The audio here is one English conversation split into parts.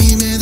mí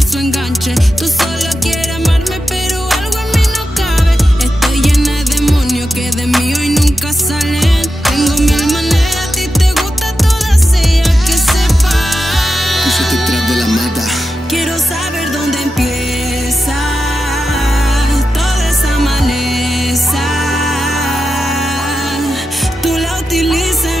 esa